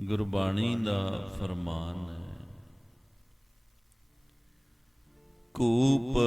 ਗੁਰਬਾਣੀ ਦਾ ਫਰਮਾਨ ਹੈ। ਕੂਪ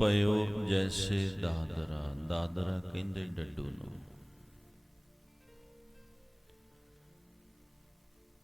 ਪਇਓ ਜੈਸੇ ਦਾਦਰਾ ਦਾਦਰਾ ਕਹਿੰਦੇ ਡੱਡੂ ਨੂੰ।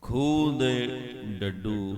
ਖੂਹ ਦੇ ਡੱਡੂ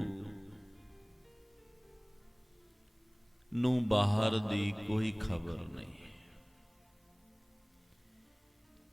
ਨੂੰ ਬਾਹਰ ਦੀ ਕੋਈ ਖਬਰ ਨਹੀਂ।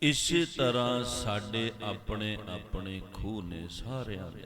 ਇਸੇ ਤਰ੍ਹਾਂ ਸਾਡੇ ਆਪਣੇ ਆਪਣੇ ਖੂਹ ਨੇ ਸਾਰਿਆਂ ਦੇ।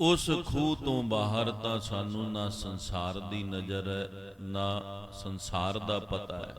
ਉਸ ਖੂਹ ਤੋਂ ਬਾਹਰ ਤਾਂ ਸਾਨੂੰ ਨਾ ਸੰਸਾਰ ਦੀ ਨਜ਼ਰ ਹੈ, ਨਾ ਸੰਸਾਰ ਦਾ ਪਤਾ ਹੈ।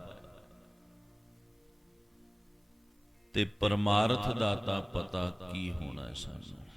ਤੇ ਪਰਮਾਰਥ ਦਾ ਤਾਂ ਪਤਾ ਕੀ ਹੋਣਾ ਸਾਨੂੰ?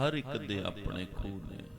ਹਰ ਇੱਕ ਦੇ ਆਪਣੇ ਖੂਹ ਨੇ।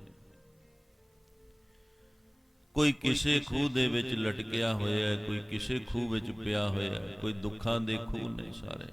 ਕੋਈ ਕਿਸੇ ਖੂਹ ਦੇ ਵਿੱਚ ਲਟਕਿਆ ਹੋਇਆ ਹੈ ਕੋਈ ਕਿਸੇ ਖੂਹ ਵਿੱਚ ਪਿਆ ਹੋਇਆ ਹੈ ਕੋਈ ਦੁੱਖਾਂ ਦੇ ਖੂਹ ਨੇ ਸਾਰੇ।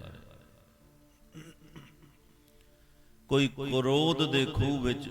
ਕੋਈ ਕ੍ਰੋਧ ਦੇ ਖੂਹ ਵਿੱਚ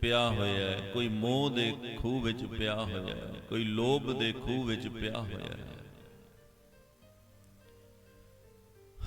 ਪਿਆ ਹੋਇਆ ਹੈ ਕੋਈ ਮੋਹ ਦੇ ਖੂਹ ਵਿੱਚ ਪਿਆ ਹੋਇਆ ਹੈ ਕੋਈ ਲੋਭ ਦੇ ਖੂਹ ਵਿੱਚ ਪਿਆ ਹੋਇਆ ਹੈ।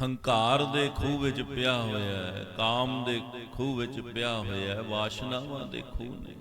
ਹੰਕਾਰ ਦੇ ਖੂਹ ਵਿੱਚ ਪਿਆ ਹੋਇਆ ਹੈ ਕਾਮ ਦੇ ਖੂਹ ਵਿੱਚ ਪਿਆ ਹੋਇਆ ਹੈ ਵਾਸ਼ਨਾਵਾਂ ਦੇ ਖੂਹ ਨੇ।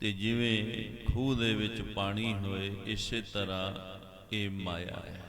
ਤੇ ਜਿਵੇਂ ਖੂਹ ਦੇ ਵਿੱਚ ਪਾਣੀ ਹੋਏ, ਇਸੇ ਤਰ੍ਹਾਂ ਇਹ ਮਾਇਆ ਹੈ।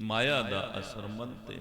ਮਾਇਆ ਦਾ ਅਸਰ ਮਨ ਤੇ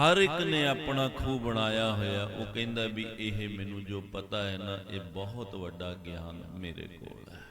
ਹਰ ਇੱਕ ਨੇ ਆਪਣਾ ਖੂਹ ਬਣਾਇਆ ਹੋਇਆ, ਉਹ ਕਹਿੰਦਾ ਵੀ ਇਹ ਮੈਨੂੰ ਜੋ ਪਤਾ ਹੈ ਨਾ, ਇਹ ਬਹੁਤ ਵੱਡਾ ਗਿਆਨ ਮੇਰੇ ਕੋਲ ਹੈ।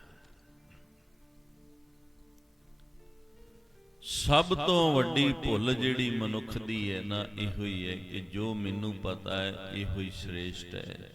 ਸਭ ਤੋਂ ਵੱਡੀ ਭੁੱਲ ਜਿਹੜੀ ਮਨੁੱਖ ਦੀ ਹੈ ਨਾ ਇਹੋ ਹੀ ਹੈ ਕਿ ਜੋ ਮੈਨੂੰ ਪਤਾ ਹੈ ਇਹੋ ਹੀ ਸ੍ਰੇਸ਼ਟ ਹੈ।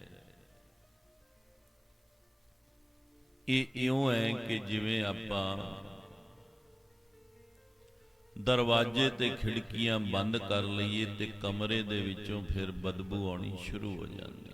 ਇਹ ਇਉਂ ਹੈ ਕਿ ਜਿਵੇਂ ਆਪਾਂ ਦਰਵਾਜ਼ੇ ਤੇ ਖਿੜਕੀਆਂ ਬੰਦ ਕਰ ਲਈਏ ਤੇ ਕਮਰੇ ਦੇ ਵਿੱਚੋਂ ਫਿਰ ਬਦਬੂ ਆਉਣੀ ਸ਼ੁਰੂ ਹੋ ਜਾਂਦੀ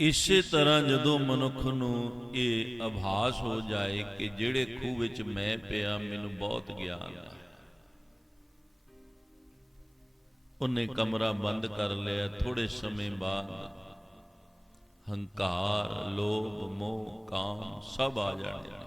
ਇਸੇ ਤਰ੍ਹਾਂ ਜਦੋਂ ਮਨੁੱਖ ਨੂੰ ਇਹ ਅਭਾਸ ਹੋ ਜਾਏ ਕਿ ਜਿਹੜੇ ਖੂਹ ਵਿੱਚ ਮੈਂ ਪਿਆ, ਮੈਨੂੰ ਬਹੁਤ ਗਿਆਨ ਹੈ ਉਹਨੇ ਕਮਰਾ ਬੰਦ ਕਰ ਲਿਆ ਥੋੜੇ ਸਮੇਂ ਬਾਅਦ ਹੰਕਾਰ, ਲੋਭ, ਮੋਹ, ਕਾਮ ਸਭ ਆ ਜਾਣੇ ਨੇ।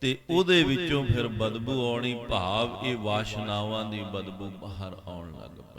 ਤੇ ਉਹਦੇ ਵਿੱਚੋਂ ਫਿਰ ਬਦਬੂ ਆਉਣੀ, ਭਾਵ ਇਹ ਵਾਸ਼ਨਾਵਾਂ ਦੀ ਬਦਬੂ ਬਾਹਰ ਆਉਣ ਲੱਗ ਪੈਣੀ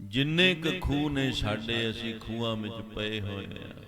ਜਿੰਨੇ ਕ ਖੂਹ ਨੇ ਸਾਡੇ, ਅਸੀਂ ਖੂਹਾਂ ਵਿੱਚ ਪਏ ਹੋਏ ਆ।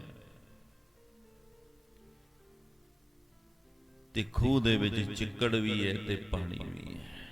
ਤੇ ਖੂਹ ਦੇ ਵਿੱਚ ਚਿੱਕੜ ਵੀ ਹੈ ਤੇ ਪਾਣੀ ਵੀ ਹੈ।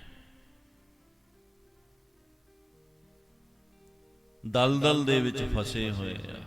ਦਲਦਲ ਦੇ ਵਿੱਚ ਫਸੇ ਹੋਏ ਆ।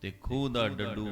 ਤੇ ਖੂਹ ਦਾ ਡੱਡੂ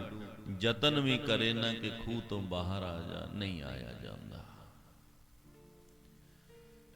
ਯਤਨ ਵੀ ਕਰੇ ਨਾ ਕਿ ਖੂਹ ਤੋਂ ਬਾਹਰ ਆ ਜਾ, ਨਹੀਂ ਆਇਆ ਜਾਂਦਾ।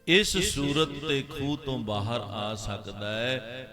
ਇਸ ਸੂਰਤ ਤੇ ਖੂਹ ਤੋਂ ਬਾਹਰ ਆ ਸਕਦਾ ਹੈ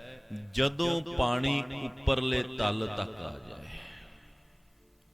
ਜਦੋਂ ਪਾਣੀ ਉੱਪਰਲੇ ਤਲ ਤੱਕ ਆ ਜਾਏ।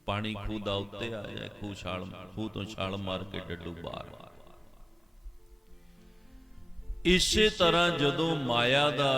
ਪਾਣੀ ਖੂਹ ਦਾ ਉੱਤੇ ਆ ਜਾਏ, ਖੂਹ ਛਾਲ, ਖੂਹ ਤੋਂ ਛਾਲ ਮਾਰ ਕੇ ਡੱਡੂ ਬਾਹਰ। ਇਸੇ ਤਰ੍ਹਾਂ ਜਦੋਂ ਮਾਇਆ ਦਾ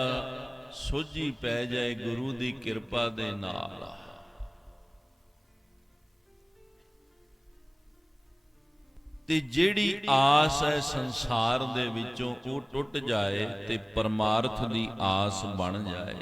ਸੋਝੀ ਪੈ ਜਾਏ ਗੁਰੂ ਦੀ ਕਿਰਪਾ ਦੇ ਨਾਲ ਤੇ ਜਿਹੜੀ ਆਸ ਹੈ ਸੰਸਾਰ ਦੇ ਵਿੱਚੋਂ ਉਹ ਟੁੱਟ ਜਾਏ ਤੇ ਪਰਮਾਰਥ ਦੀ ਆਸ ਬਣ ਜਾਏ।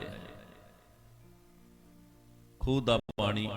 ਖੂਹ ਦਾ ਪਾਣੀ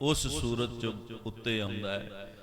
ਉਸ ਸੂਰਤ ਚ ਉੱਤੇ ਆਉਂਦਾ ਹੈ,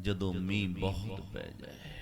ਜਦੋਂ ਮੀਂਹ ਬਹੁਤ ਪੈ ਜਾਏ।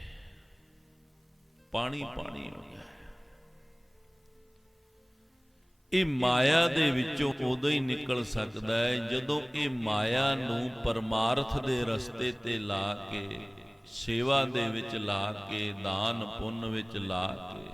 ਪਾਣੀ ਪਾਣੀ ਹੋ। ਗਿਆ ਇਹ ਮਾਇਆ ਦੇ ਵਿੱਚੋਂ ਉਦੋਂ ਹੀ ਨਿਕਲ ਸਕਦਾ ਹੈ ਜਦੋਂ ਇਹ ਮਾਇਆ ਨੂੰ ਪਰਮਾਰਥ ਦੇ ਰਸਤੇ ਤੇ ਲਾ ਕੇ, ਸੇਵਾ ਦੇ ਵਿੱਚ ਲਾ ਕੇ, ਦਾਨ ਪੁੰਨ ਵਿੱਚ ਲਾ ਕੇ।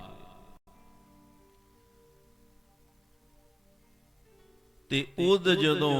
ਤੇ ਉਹਦ ਜਦੋਂ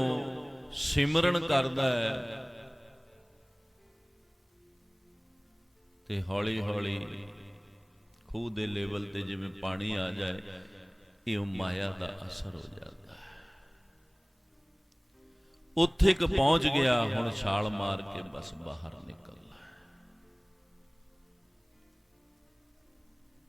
ਸਿਮਰਨ ਕਰਦਾ ਹੈ, ਤੇ ਹੌਲੀ ਹੌਲੀ ਖੂਹ ਦੇ ਲੈਵਲ ਤੇ ਜਿਵੇਂ ਪਾਣੀ ਆ ਜਾਏ ਇਹ ਉਹ ਮਾਇਆ ਦਾ ਅਸਰ ਹੋ ਜਾਂਦਾ ਹੈ। ਉੱਥੇ ਕ ਪਹੁੰਚ ਗਿਆ, ਹੁਣ ਛਾਲ ਮਾਰ ਕੇ ਬਸ ਬਾਹਰ ਨਿਕਲਣਾ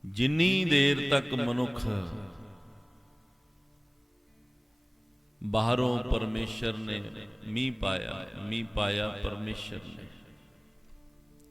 ਜਿੰਨੀ ਦੇਰ ਤੱਕ ਮਨੁੱਖ ਬਾਹਰੋਂ ਪਰਮੇਸ਼ਰ ਨੇ ਮੀਂਹ ਪਾਇਆ ਮੀਂਹ ਪਾਇਆ ਪਰਮੇਸ਼ਰ ਨੇ,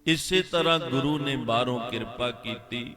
ਇਸੇ ਤਰ੍ਹਾਂ ਗੁਰੂ ਨੇ ਬਾਹਰੋਂ ਕਿਰਪਾ ਕੀਤੀ।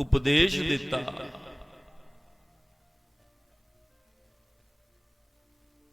ਉਪਦੇਸ਼ ਦਿੱਤਾ।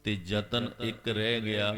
ਤੇ ਯਤਨ ਇੱਕ ਰਹਿ ਗਿਆ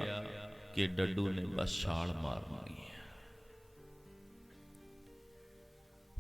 ਕਿ ਡੱਡੂ ਨੇ ਬਸ ਛਾਲ ਮਾਰਨੀ ਹੈ।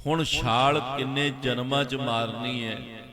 ਹੁਣ ਛਾਲ ਕਿੰਨੇ ਜਨਮਾਂ 'ਚ ਮਾਰਨੀ ਹੈ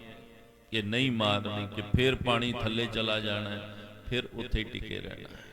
ਕਿ ਨਹੀਂ ਮਾਰਨੀ, ਕਿ ਫਿਰ ਪਾਣੀ ਥੱਲੇ ਚਲਾ ਜਾਣਾ ਹੈ, ਫਿਰ ਉੱਥੇ ਹੀ ਟਿਕੇ ਰਹਿਣਾ ਹੈ।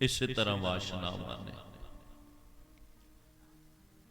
ਇਸੇ ਤਰ੍ਹਾਂ ਵਾਸ਼ਨਾਵਾਂ ਨੇ।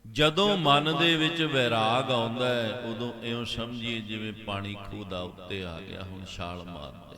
ਜਦੋਂ ਮਨ ਦੇ ਵਿੱਚ ਵੈਰਾਗ ਆਉਂਦਾ ਹੈ ਉਦੋਂ ਇਉਂ ਸਮਝੀਏ ਜਿਵੇਂ ਪਾਣੀ ਖੂਹ ਦਾ ਉੱਤੇ ਆ ਗਿਆ ਹੁਣ ਛਾਲ ਮਾਰਦੇ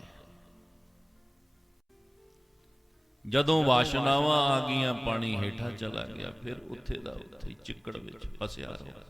ਜਦੋਂ ਵਾਸ਼ਨਾਵਾਂ ਆ ਗਈਆਂ ਪਾਣੀ ਹੇਠਾਂ ਚਲਾ ਗਿਆ ਫਿਰ ਉੱਥੇ ਦਾ ਉੱਥੇ ਚਿੱਕੜ ਵਿੱਚ ਫਸਿਆ ਰਿਹਾ।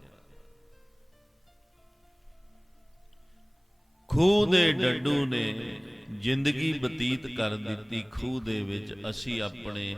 ਖੂਹ ਦੇ ਡੱਡੂ ਨੇ ਜ਼ਿੰਦਗੀ ਬਤੀਤ ਕਰ ਦਿੱਤੀ ਖੂਹ ਦੇ ਵਿੱਚ ਅਸੀਂ ਆਪਣੇ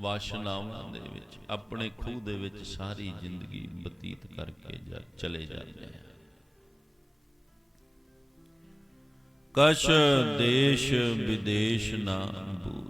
ਵਾਸ਼ਨਾਵਾਂ ਦੇ ਵਿੱਚ, ਆਪਣੇ ਖੂਹ ਦੇ ਵਿੱਚ ਸਾਰੀ ਜ਼ਿੰਦਗੀ ਬਤੀਤ ਕਰਕੇ ਜਾ ਚਲੇ ਜਾਂਦੇ ਹਾਂ ਕਛ ਦੇਸ਼ ਵਿਦੇਸ਼ ਨਾ ਬੂਝ।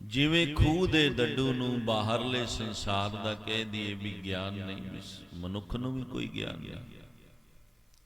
ਜਿਵੇਂ ਖੂਹ ਦੇ ਡੱਡੂ ਨੂੰ ਬਾਹਰਲੇ ਸੰਸਾਰ ਦਾ ਕਹਿ ਦਈਏ ਵੀ ਗਿਆਨ ਨਹੀਂ ਮਨੁੱਖ ਨੂੰ ਵੀ ਕੋਈ ਗਿਆਨ ਨਹੀਂ।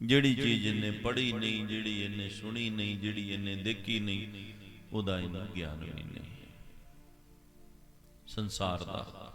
ਜਿਹੜੀ ਚੀਜ਼ ਇਹਨੇ ਪੜ੍ਹੀ ਨਹੀਂ, ਜਿਹੜੀ ਇਹਨੇ ਸੁਣੀ ਨਹੀਂ, ਜਿਹੜੀ ਇਹਨੇ ਦੇਖੀ ਨਹੀਂ ਉਹਦਾ ਇਹਨੂੰ ਗਿਆਨ ਵੀ ਨਹੀਂ ਸੰਸਾਰ ਦਾ।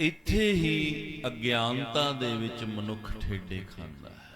ਇੱਥੇ ਹੀ ਅਗਿਆਨਤਾ ਦੇ ਵਿੱਚ ਮਨੁੱਖ ਠੇਡੇ ਖਾਂਦਾ ਹੈ।